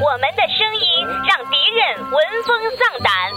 我们的声音让敌人闻风丧胆，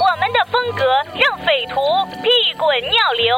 我们的风格让匪徒屁滚尿流。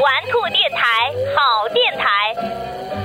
玩兔电台，好电台。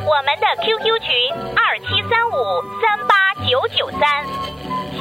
我们的 QQ 群二七三五三八九九三。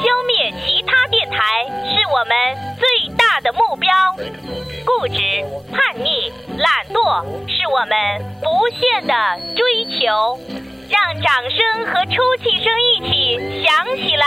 消灭其他电台是我们最大的目标。固执、叛逆、懒惰是我们不懈的追求。让掌声和出气声一起响起来！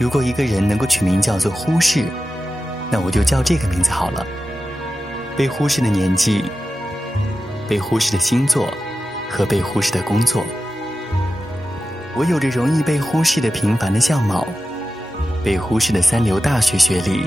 如果一个人能够取名叫做忽视，那我就叫这个名字好了。被忽视的年纪，被忽视的星座，和被忽视的工作。我有着容易被忽视的平凡的相貌，被忽视的三流大学学历，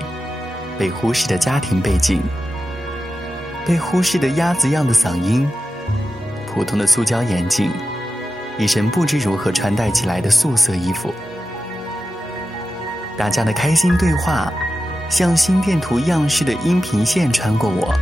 被忽视的家庭背景，被忽视的鸭子样的嗓音，普通的塑胶眼镜，一身不知如何穿戴起来的素色衣服。大家的开心对话，像心电图样式的音频线穿过我，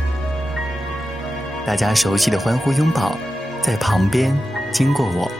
大家熟悉的欢呼拥抱，在旁边经过我。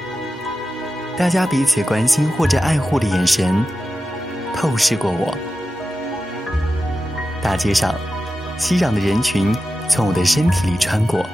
大家彼此关心或者爱护的眼神，透视过我。大街上，熙攘的人群从我的身体里穿过。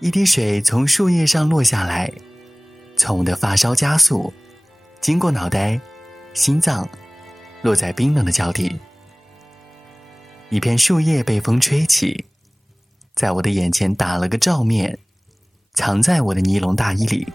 一滴水从树叶上落下来，从我的发梢加速，经过脑袋、心脏，落在冰冷的脚底。一片树叶被风吹起，在我的眼前打了个照面。藏在我的尼龙大衣里。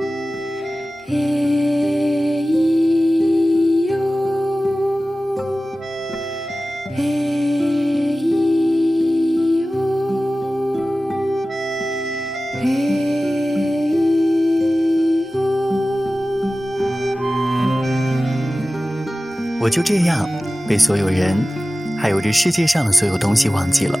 我就这样被所有人。还有这世界上的所有东西忘记了。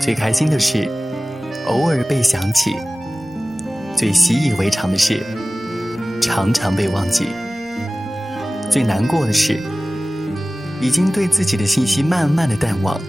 最开心的是，偶尔被想起；最习以为常的是，常常被忘记。最难过的是，已经对自己的信息慢慢的淡忘，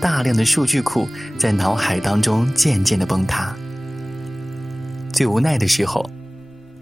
大量的数据库在脑海当中渐渐的崩塌。最无奈的时候，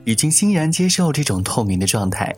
已经欣然接受这种透明的状态。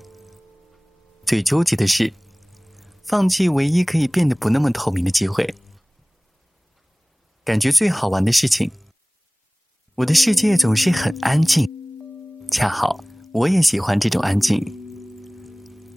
最纠结的是。放弃唯一可以变得不那么透明的机会，感觉最好玩的事情。我的世界总是很安静，恰好我也喜欢这种安静。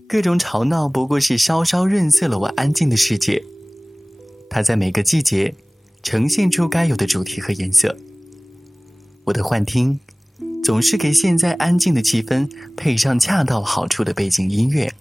各种吵闹不过是稍稍润色了我安静的世界，它在每个季节呈现出该有的主题和颜色。我的幻听总是给现在安静的气氛配上恰到好处的背景音乐。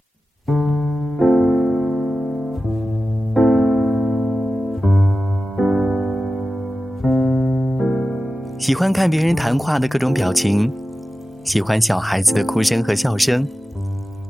喜欢看别人谈话的各种表情，喜欢小孩子的哭声和笑声，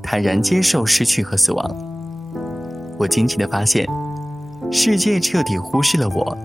坦然接受失去和死亡。我惊奇的发现，世界彻底忽视了我，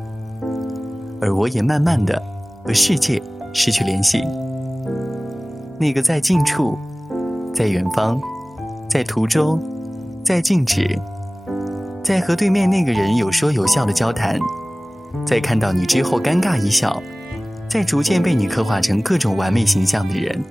而我也慢慢的和世界失去联系。那个在近处，在远方，在途中，在静止，在和对面那个人有说有笑的交谈，在看到你之后尴尬一笑。在逐渐被你刻画成各种完美形象的人，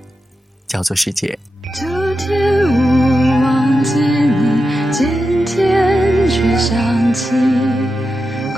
叫做世界。昨天我忘记你，今天却想起，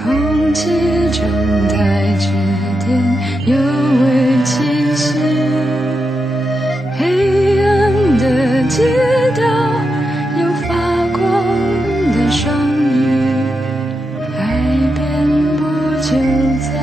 空气中带着点幽微气息，就在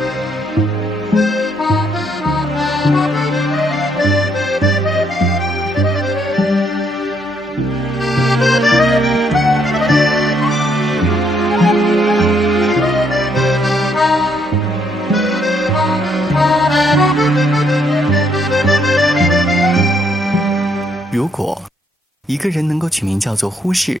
一个人能够取名叫做忽视，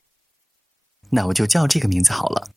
那我就叫这个名字好了。